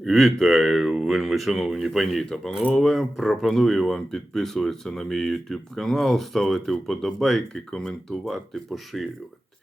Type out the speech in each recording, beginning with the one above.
Вітаю, вельми шановні пані та панове. Пропоную вам підписуватися на мій YouTube канал, ставити вподобайки, коментувати, поширювати,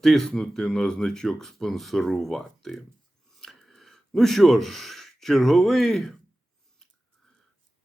тиснути на значок спонсорувати. Ну що ж, черговий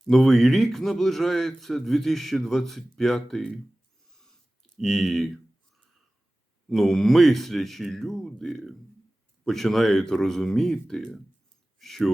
новий рік наближається 2025. І ну, мислячі люди починають розуміти, що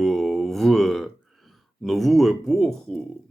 в нову епоху,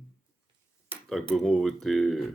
так би мовити,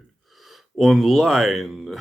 онлайн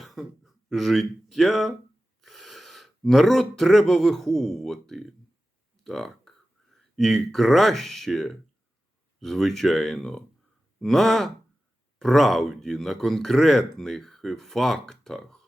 життя народ треба виховувати. Так. І краще, звичайно, на правді, на конкретних фактах.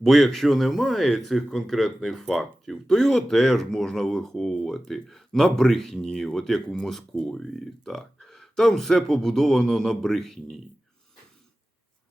Бо якщо немає цих конкретних фактів, то його теж можна виховувати на брехні, от як у Московії. Так. Там все побудовано на брехні.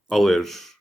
Але ж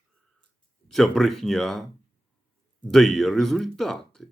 ця брехня дає результати.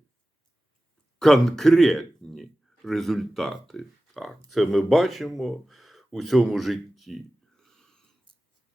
Конкретні результати. Так, це ми бачимо у цьому житті.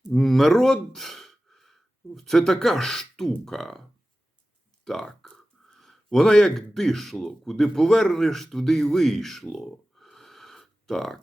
Народ це така штука. Так. Вона як дишло, куди повернеш, туди й вийшло. Так.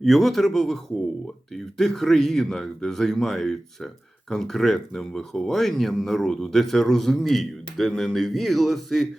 Його треба виховувати. І в тих країнах, де займаються конкретним вихованням народу, де це розуміють, де не невігласи,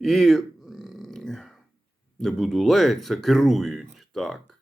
і не буду лаятися, керують так.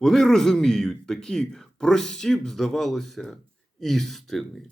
Вони розуміють такі прості б, здавалося, істини.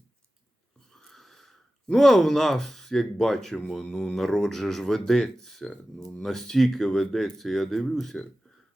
Ну, а в нас, як бачимо, ну, народ же ж ведеться. Ну, настільки ведеться, я дивлюся,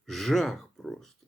жах просто.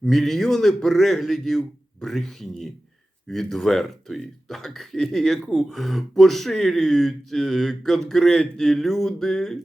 Мільйони переглядів брехні відвертої, так, яку поширюють е, конкретні люди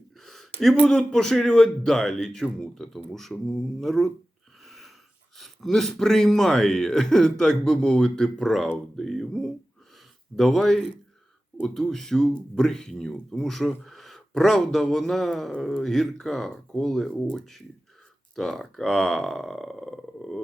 і будуть поширювати далі. Чому? то Тому що ну, народ не сприймає, так би мовити, правди. Йому давай оту всю брехню. Тому що правда, вона е, гірка, коле очі. Так, а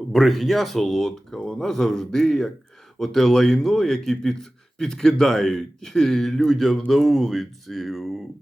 брехня солодка, вона завжди як оте лайно, яке під, підкидають людям на вулиці у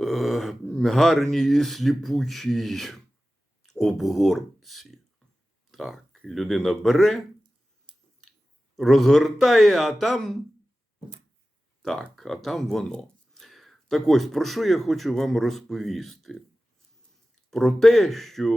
е, гарній сліпучій обгорці. Так, людина бере, розгортає, а там так, а там воно. Так ось, про що я хочу вам розповісти? Про те, що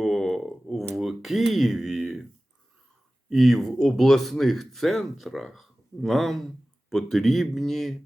в Києві і в обласних центрах нам потрібні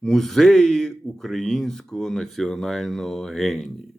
музеї українського національного генію.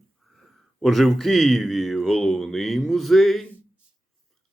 Отже, в Києві головний музей,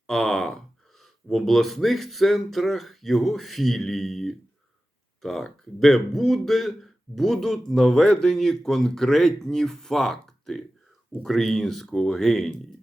а в обласних центрах його філії, так, де буде, будуть наведені конкретні факти українського генію.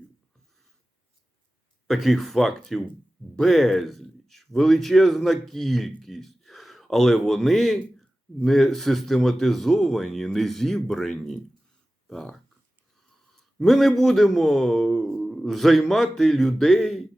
Таких фактів безліч, величезна кількість, але вони не систематизовані, не зібрані. Так. Ми не будемо займати людей,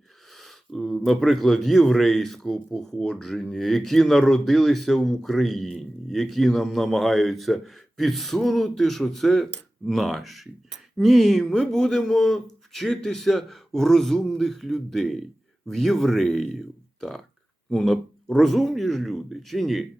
наприклад, єврейського походження, які народилися в Україні, які нам намагаються підсунути, що це наші. Ні, ми будемо вчитися в розумних людей, в євреїв. Так. Ну, на... розумні ж люди чи ні?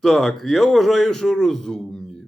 Так, я вважаю, що розумні.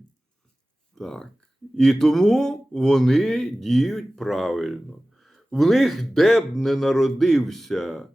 Так. І тому вони діють правильно. В них де б не народився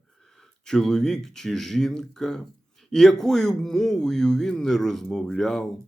чоловік чи жінка, і якою мовою він не розмовляв,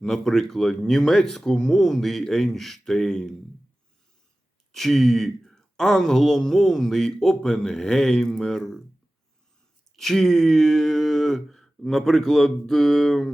наприклад, німецькомовний Ейнштейн, чи англомовний Опенгеймер, чи, наприклад, е,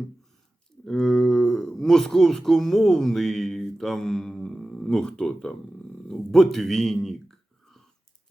московськомовний там, ну хто там, ну, Ботвінік,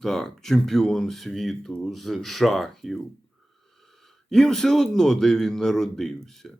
так, чемпіон світу з шахів. Їм все одно, де він народився.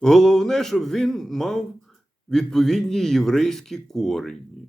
Головне, щоб він мав відповідні єврейські корені.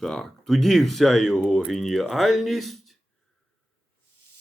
Так, тоді вся його геніальність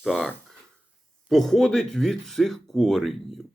так, походить від цих коренів.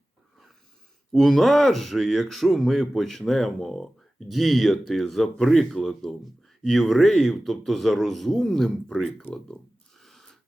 У нас же, якщо ми почнемо діяти за прикладом євреїв, тобто за розумним прикладом,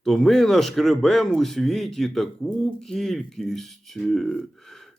то ми нашкребемо у світі таку кількість е,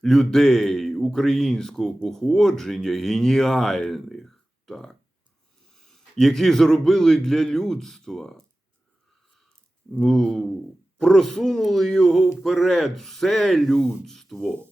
людей українського походження, геніальних, так, які зробили для людства, ну, просунули його вперед, все людство.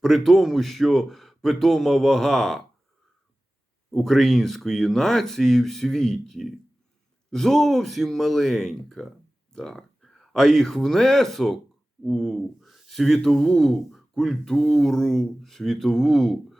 При тому, що питома вага української нації в світі зовсім маленька. Так. А їх внесок у світову культуру, світову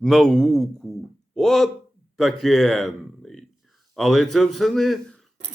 науку от такенний. Але це все не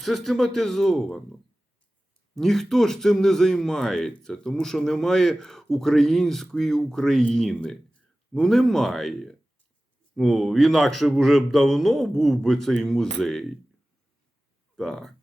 систематизовано. Ніхто ж цим не займається, тому що немає української України. Ну, немає. Ну, інакше б уже давно був би цей музей. Так.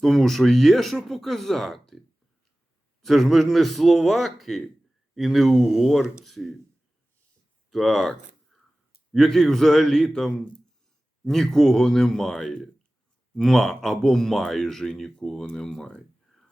Тому що є що показати. Це ж ми ж не словаки і не угорці. Так. Яких взагалі там нікого немає. Ма, або майже нікого немає.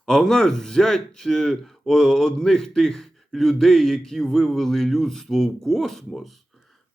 А в нас взять е, одних тих людей, які вивели людство в космос,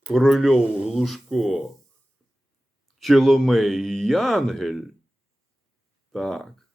Корольов, Глушко, Челомей і Янгель. Так.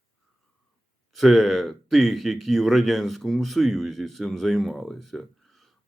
Це тих, які в Радянському Союзі цим займалися.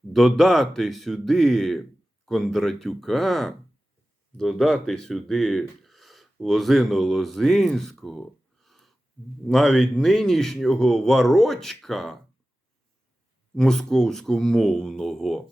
Додати сюди Кондратюка, додати сюди Лозину Лозинського, навіть нинішнього варочка московськомовного,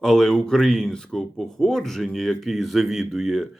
але українського походження, який завідує е,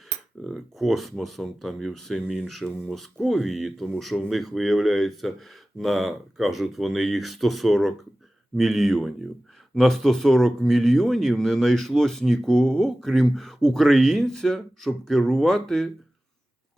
космосом там і всім іншим в Московії, тому що в них виявляється, на, кажуть вони, їх 140 мільйонів. На 140 мільйонів не знайшлось нікого, крім українця, щоб керувати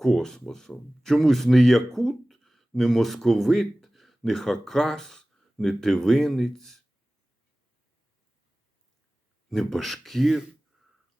космосом. Чомусь не якут, не московит, не хакас, не тивинець, не башкір,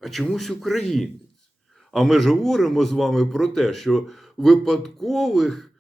а чомусь українець. А ми ж говоримо з вами про те, що випадкових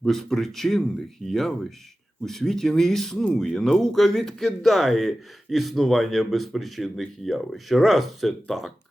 безпричинних явищ у світі не існує. Наука відкидає існування безпричинних явищ. Раз це так,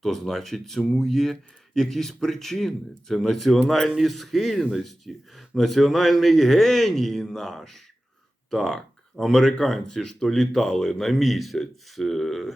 то значить цьому є якісь причини. Це національні схильності, національний геній наш. Так. Американці ж то літали на місяць е,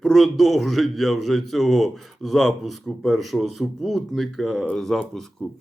продовження вже цього запуску першого супутника, запуску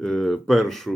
е, першу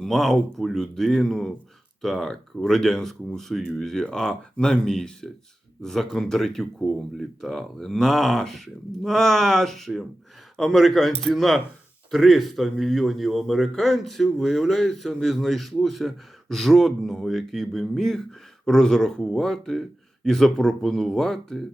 мавпу, людину так, в Радянському Союзі, а на місяць за Кондратюком літали. Нашим, нашим. Американці на 300 мільйонів американців, виявляється, не знайшлося жодного, який би міг розрахувати і запропонувати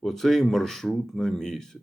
оцей маршрут на місяць.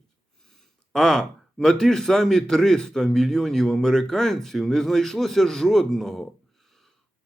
А на ті ж самі 300 мільйонів американців не знайшлося жодного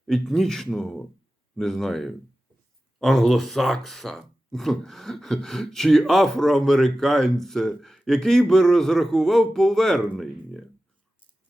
етнічного, не знаю, англосакса чи афроамериканця, який би розрахував повернення.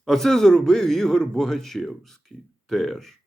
А це зробив Ігор Богачевський теж.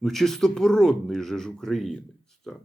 Ну, чистопородний же ж українець. Так.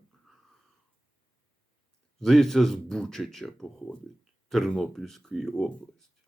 Здається, з Бучача походить Тернопільської області.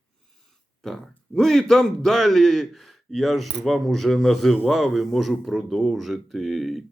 Так. Ну і там далі я ж вам уже називав і можу продовжити.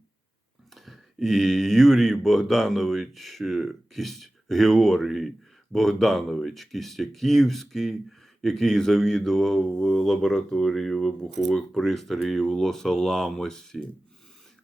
І Юрій Богданович е, Кість, Георгій Богданович Кістяківський, який завідував лабораторією вибухових пристроїв в Лос-Аламосі,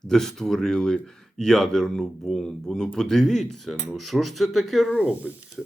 де створили ядерну бомбу. Ну, подивіться, ну що ж це таке робиться?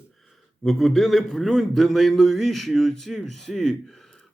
Ну, куди не плюнь, де найновіші оці всі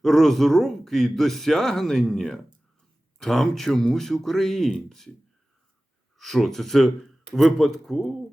розробки і досягнення, там чомусь українці. Що це? Це випадково?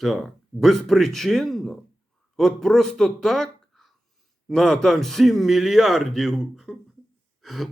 Так. Безпричинно? От просто так? На там 7 мільярдів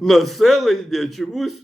населення чомусь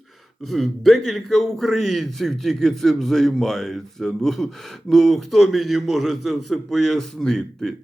декілька українців тільки цим займаються. Ну, ну хто мені може це все пояснити?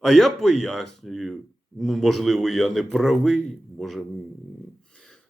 А я пояснюю. Ну, можливо, я не правий, може,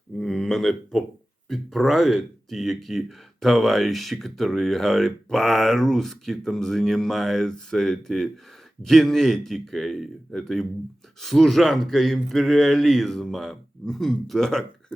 мене по- підправять ті, які товарищи, которые говорят по-русски там занимаются эти, генетикой, этой служанкой імперіалізму. Так.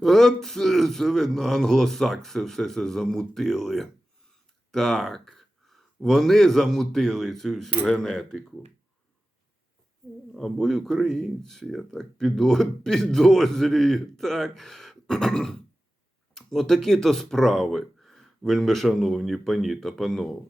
От це, це видно, англосакси все це замутили. Так. Вони замутили цю всю генетику. Або й українці, я так підо- підозрюю. Так. Отакі то справи, вельмишановні пані та панове.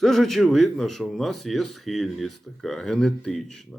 Це ж очевидно, що в нас є схильність така генетична.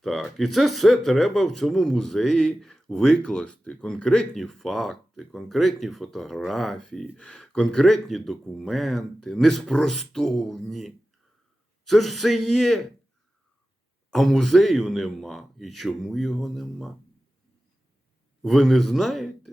Так. І це все треба в цьому музеї викласти. Конкретні факти, конкретні фотографії, конкретні документи, неспростовні. Це ж все є. А музею нема. І чому його нема? Ви не знаєте?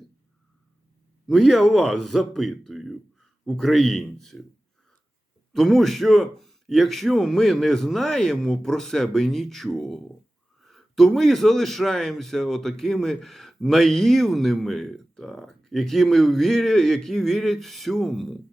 Ну, я вас запитую, українців. Тому що якщо ми не знаємо про себе нічого, то ми і залишаємося отакими наївними, так, які, вірять, які вірять всьому.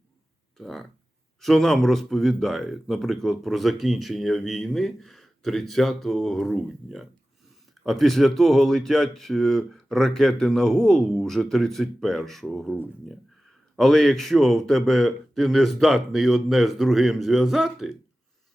Так, що нам розповідають, наприклад, про закінчення війни 30 грудня. А після того летять е, ракети на голову вже 31 грудня. Але якщо в тебе ти не здатний одне з другим зв'язати,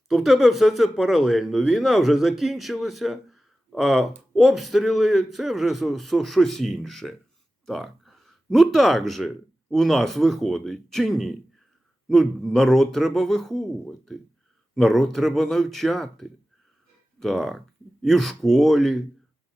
то в тебе все це паралельно. Війна вже закінчилася, а обстріли це вже щось інше. Так. Ну так же у нас виходить, чи ні? Ну, народ треба виховувати, народ треба навчати. Так. І в школі,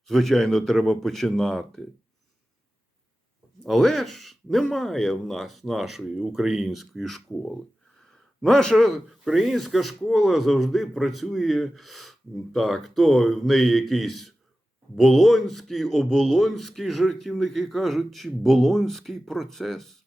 звичайно, треба починати. Але ж немає в нас нашої української школи. Наша українська школа завжди працює так, то в неї якийсь болонський, оболонський жартівники кажуть, чи болонський процес.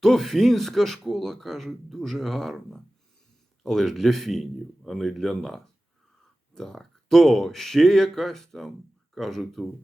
То фінська школа, кажуть, дуже гарна. Але ж для фінів, а не для нас. Так. То ще якась там, кажуть, у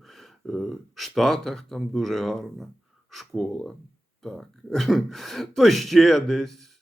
е, Штатах там дуже гарна школа. Так. То ще десь.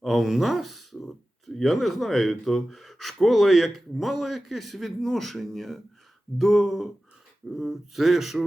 А в нас, от, я не знаю, то школа як, мала якесь відношення до е, це, що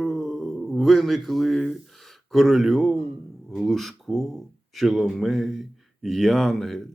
виникли Корольов, Глушко, Челомей, Янгель.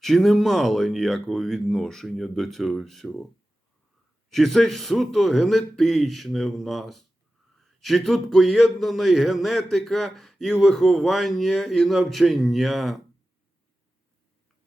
Чи не мала ніякого відношення до цього всього? Чи це ж суто генетичне в нас? Чи тут поєднана і генетика, і виховання, і навчання?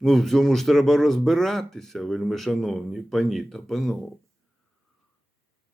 Ну, в цьому ж треба розбиратися, вельми шановні пані та панове.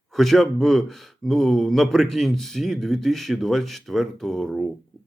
Хоча б ну, наприкінці 2024 року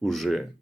уже.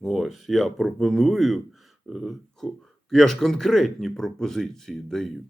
Ось я пропоную, е, я ж конкретні пропозиції даю.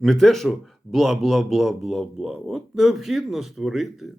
Не те, що бла, бла, бла, бла, бла. От необхідно створити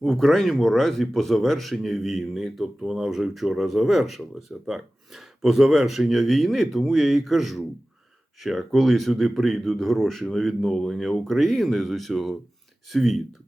у крайньому разі по завершенні війни, тобто вона вже вчора завершилася, так. По завершенні війни, тому я і кажу, що коли сюди прийдуть гроші на відновлення України з усього світу,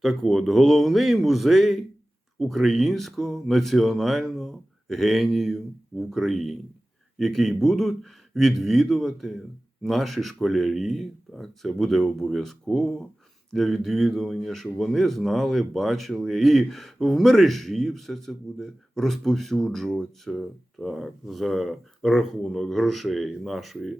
так от, головний музей українського національного генію в Україні, який будуть відвідувати наші школярі. Так, це буде обов'язково для відвідування, щоб вони знали, бачили, і в мережі все це буде розповсюджуватися так, за рахунок грошей нашої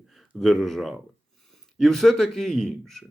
держави. І все таке інше.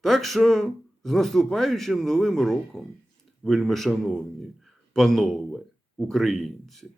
Так що з наступаючим новим роком, вельми шановні панове українці.